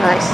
Nice.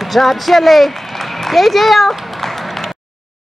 Good job, Chili. Yay, Dale.